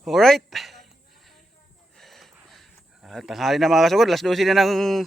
Alright. At tanghali na mga kasugod. Last 12 na ng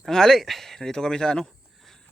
tanghali. Nandito kami sa ano.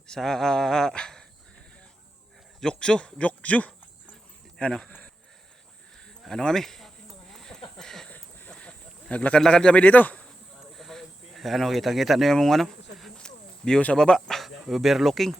Sa uh, Jokso. Jokju. Ano. Ano kami. Naglakad-lakad kami dito. Ano, kitang-kita niyo yung ano. View sa baba. Overlooking.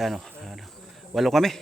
Ano, ano. Walo kami.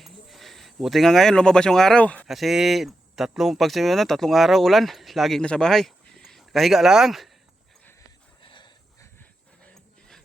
Buti nga ngayon lumabas yung araw kasi tatlong pag ano, tatlong araw ulan, laging nasa bahay. Kahiga lang.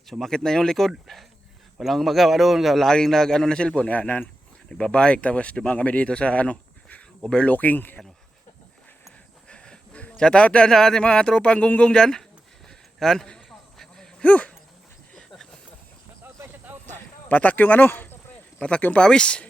Sumakit na yung likod. Walang magawa doon, laging nag ano na cellphone, yan. Nagbabike tapos dumaan kami dito sa ano, overlooking. Ano. Shout out dyan sa ating mga tropang gunggong dyan. Yan. Whew. Patak yung ano, patak yung pawis.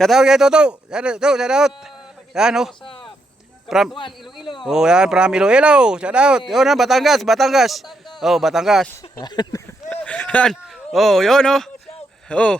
Shout out kay Toto. Shout out, shout out. Yan oh. From, oh yan, from Iloilo. Shout out. Yun ah, Batangas, Batangas. Oh, Batangas. yan. Oh, yun oh. Oh.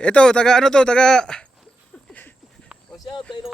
Ito, taga ano to, taga...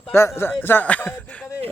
Sa, sa, sa,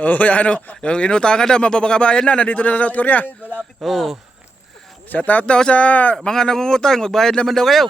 oh, yan oh. Yung inutangan na, mababakabayan na, nandito na sa South Korea. Oh. Shout out daw sa mga nangungutang, magbayad naman daw kayo.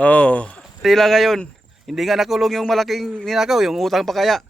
oh. Tila ngayon, hindi nga nakulong yung malaking ninakaw, yung utang pa kaya.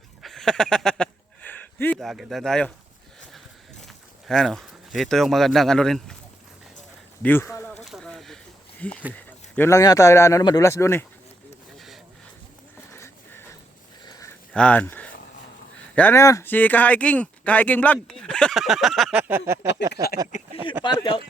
Target na tayo. Ano, ito yung magandang ano rin. View. Yun lang yata ano madulas doon eh. Yan. Yan na yun, si Kahiking, Kahiking Vlog.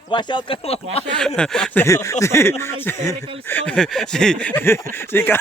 Wash out ka naman. si, si, si, ka,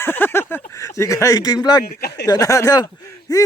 si Kahiking Vlog. Dada, daw. Hi.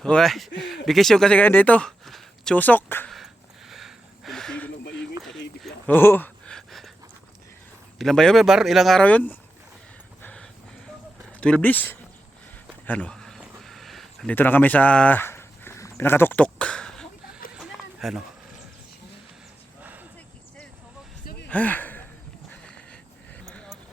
Okay. Vacation kasi kayo dito. Chusok. Oo. Ilan ba yun, Bar? Ilang araw yun? 12 days? Ano? Dito na kami sa pinakatuktok. Ano?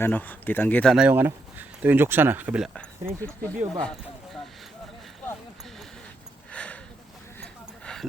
Ano, kitang-kita na yung ano. Ito yung joksa na, kabila. 360 view ba?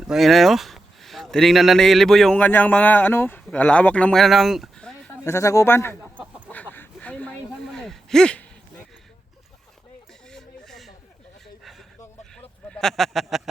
Tangina yun. Tinignan na ni Libo yung kanyang mga ano, kalawak ng mga ng nasasakupan. Na eh. Hi!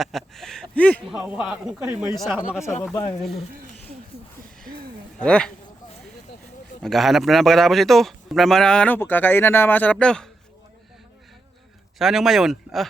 Akong kayo, may sama ka sa baba. Ano? Eh. Maghahanap na ng pagkatapos ito. Naman ng ano, pagkakainan na masarap daw. Saan yung mayon? Ah.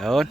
Yun.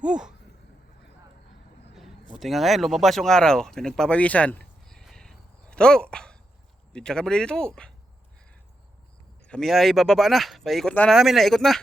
Huh. Buti nga ngayon, lumabas yung araw. Pinagpapawisan. Ito. Bidya ka mo din ito. Kami ay bababa na. Paikot na namin. Naikot na.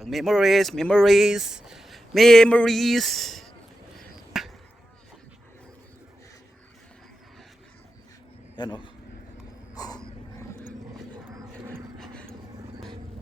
Ang memories, memories, memories. Yan o.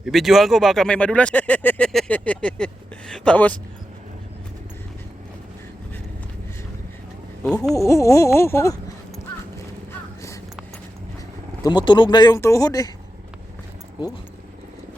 Bibidyohan ko baka may madulas. Tapos uh, uh, uh, uh. Tumutunog na yung tuhod eh. Uh.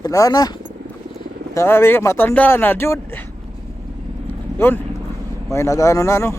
Wala na. Sabi ka, matanda na, Jud. Yun. May nag-ano na, no.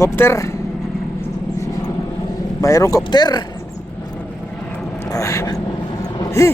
Kopter. Mayroong kopter. Ah. Hi.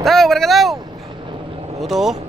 Tao, balik ka tao. Ito, oh.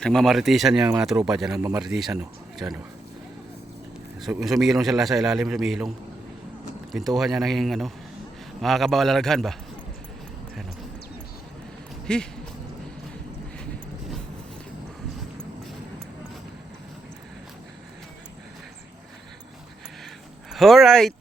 Nagmamaritisan yung mga tropa dyan, nagmamaritisan no. Dyan no. Sumilong sila sa ilalim, sumilong. Pintuhan niya ng ano, mga kabawalaraghan ba? Ano. Hi. Alright.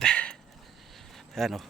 Ano.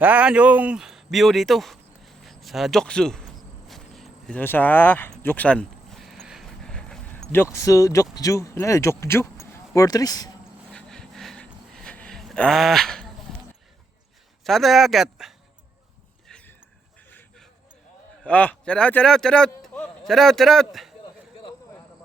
Yan yung view dito Sa Joksu. Dito sa Joksan. Joksu, Jokju. Ano yun? Jokju? Fortress. Ah. Saan tayo akit? Oh, shout out, shout out, shout out. Shout out, shout out.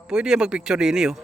Pwede yung magpicture din eh, oh.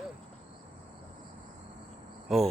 Oh.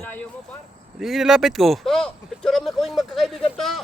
Di nilapit ko. To, picture mo kawing magkakaibigan to.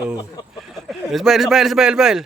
Oh. Smile, smile, smile, smile.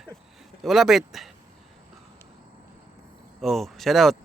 Malapit. Oh, shout out.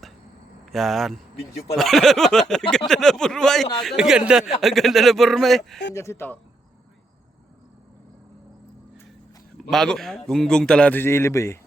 Yan. Video pala. ang ganda na burma eh. Ang ganda, ang ganda na burma eh. Yan si to. Bago, gunggong talaga si Ilib eh.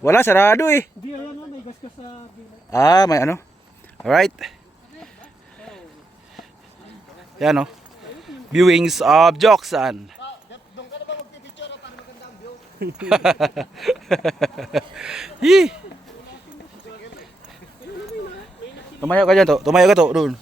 Wala, sarado eh. Hindi, ayan may gas ka sa... Ah, may ano. Alright. Yan oh. Viewings of Joksan. Doon ka na ba magpipicture para maganda ang view? Hi. Tumayo ka dyan to. Tumayo ka to. Doon.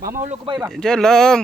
Mamahulog ko ba iba? Diyan lang.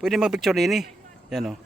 Pwede mag-picture din eh. Yan oh.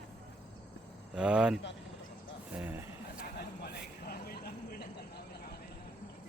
Yan. Eh.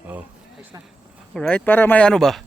Oh. Alright, para may ano ba?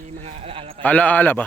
May mga alaala tayo. Ala-ala ba?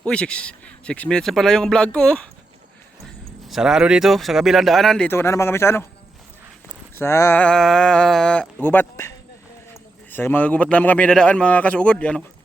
Uy, 6 6 minutes na pala yung vlog ko. Sarado dito sa kabilang daanan. Dito na naman kami sa ano. Sa gubat. Sa mga gubat naman kami dadaan mga kasugod. Yan o.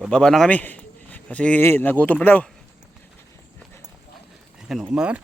Bababa na kami. Kasi nagutom pa daw. Yan o. Man.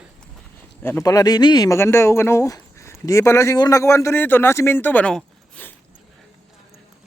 Ano pala din eh. Maganda o ano. Hindi pala siguro nakuha to dito. Nasiminto ba no?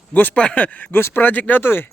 Ghost, pa, ghost project daw to eh.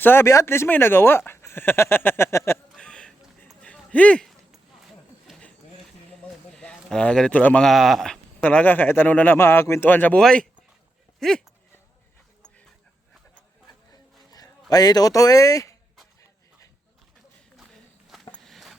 Sabi, at least may nagawa. Hi. Ah, ganito lang mga talaga kahit ano na lang mga kwentuhan sa buhay. Hi. Ay, ito, ito eh.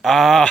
Ah.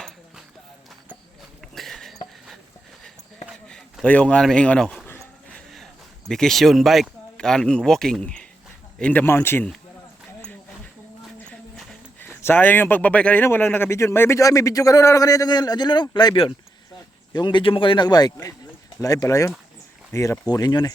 Ito yung aming ano, vacation bike and walking in the mountain. Sayang yung pagbabay kanina, walang naka-video. May video, ay may video ka doon, ano kanina, Angelo, no? live yun. Yung video mo kanina bike. Live pala yun. Mahirap kunin yun eh.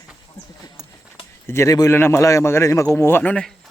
Si Jerry Boy lang na malaya magaling makumuha nun eh.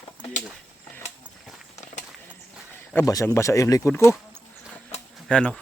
Ah, basang basa yung likod ko. Yan o.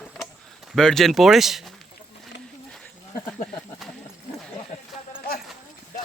Virgin Forest.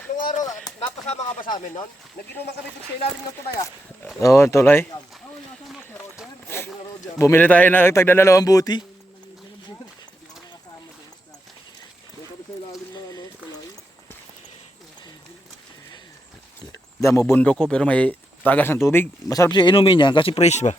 Nung araw, napasama ka ba sa amin noon? Naginuman kami dito sa ilalim ng tulay ah. Oo, oh, tulay. Bumili tayo ng tagda dalawang buti. Damo bundok ko pero may tagas ng tubig. Masarap siya inumin yan kasi fresh ba.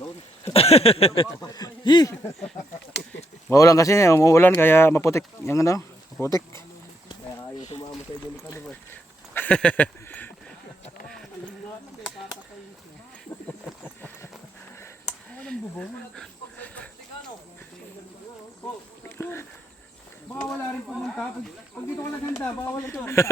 Doon. Hi. Maulan kasi, umuulan kaya maputik yung ano, maputik. Kaya ayaw sumama sa inyo ni Kano eh. Baka wala rin pumunta. Pag, dito ka naghanda, baka wala pumunta.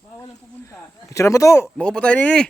baka walang pumunta. Picture mo to, maupo tayo din.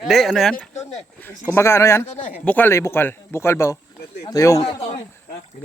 Hindi, ano yan? Eh. Kumbaga ano yan? Bukal eh, bukal. Bukal ba oh? Ito yung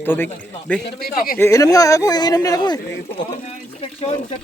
tubig. Be, eh, inom nga ako, eh, inom din ako eh.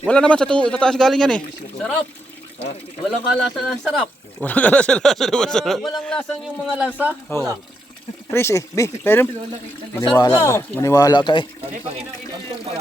Wala naman sa, tu sa taas galing yan eh. Sarap. Walang kalasa ng sarap. Wala ka lasa lasa naman sa... Walang lasang yung mga lansa. Oh. Please eh, be, pwede. Maniwala ka, maniwala ka eh.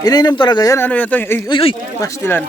Ininom talaga yan, ano yan to? Uy, uy, uy, pastilan.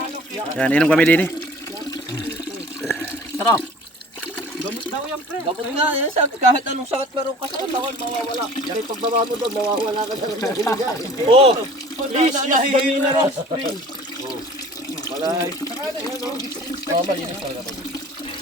Yan, inom kami din eh. Sarap. Gamot nga, yan sabi kahit anong sakit meron ka sa katawan, mawawala. Kasi pagbaba mo doon, mawawala ka sa naghihiga. Oh! Please, nahihina rin.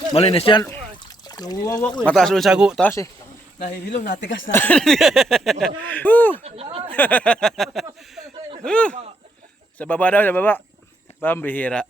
Malinis yan. Mataas doon sa gu, taas eh. Nahihilo, natigas na. Woo! Sa baba daw, sa baba. Pambihira.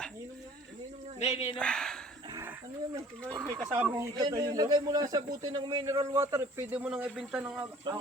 May kasama higat na yun. Ilagay mo lang sa buti ng mineral water, pwede mo nang ibenta ng aqua.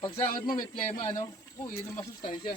Pag sahod mo may plema, ano? Oo, yun ang masustansya.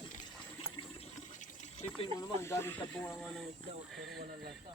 Sipin mo naman, dami sa bunga nga ng isda, pero wala lasa.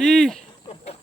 Ih.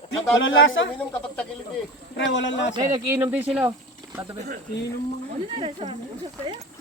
Walang lasa? Uminom kapag tagilid eh. Pre, walang lasa. Kasi nag-iinom din sila. oh.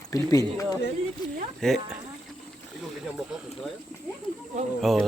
Pilipin. Eh. Oh,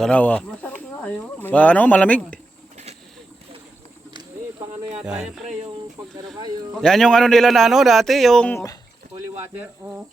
yun. May Paano, malamig. pang ano yata Yan. yan, pre, yung pag ano kayo, Yan yung ano nila na ano dati, yung holy water. Oo.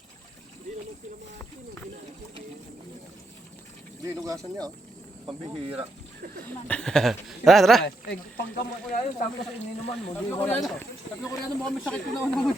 Hindi, lugasan niya oh. Pambihira. Tara, tara. Eh, pag gamot ko yan, sabi kasi ininuman mo, di wala lasa. Sabi ko rin ano, mukhang may sakit ko na unang.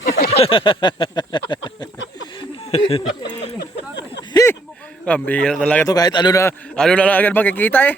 Pambihira talaga to kahit ano na ano na lang agad makikita eh. Eh.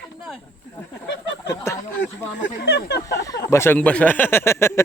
Basang basa.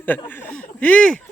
Hi.